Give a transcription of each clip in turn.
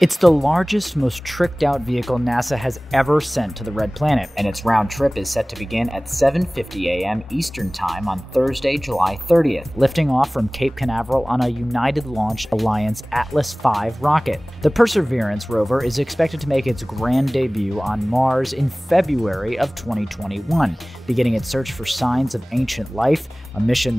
It's the largest, most tricked out vehicle NASA has ever sent to the Red Planet, and its round trip is set to begin at 7:50 a.m. Eastern Time on Thursday, July 30th, lifting off from Cape Canaveral on a United Launch Alliance Atlas V rocket. The Perseverance rover is expected to make its grand debut on Mars in February of 2021, beginning its search for signs of ancient life, a mission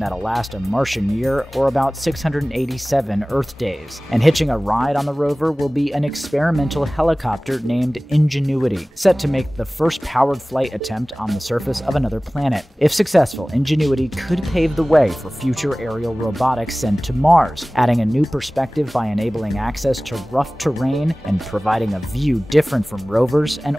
that'll last a Martian year or about 687 Earth days. And hitching a ride on the rover will be an experimental helicopter named Ingenuity, set to make the first powered flight attempt on the surface of another planet. If successful, Ingenuity could pave the way for future aerial robotics sent to Mars, adding a new perspective by enabling access to rough terrain and providing a view different from rovers and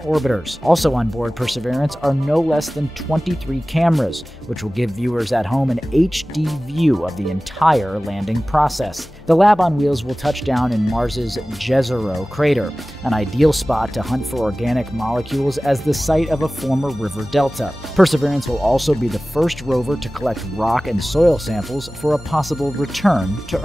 orbiters. Also on board Perseverance are no less than 23 cameras, which will give viewers at home an HD view of the entire landing process. The lab on wheels will touch down in Mars's Jezero crater, an ideal spot to hunt for organic molecules as the site of a former river delta. Perseverance will also be the first rover to collect rock and soil samples for a possible return to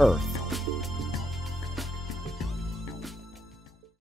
Earth.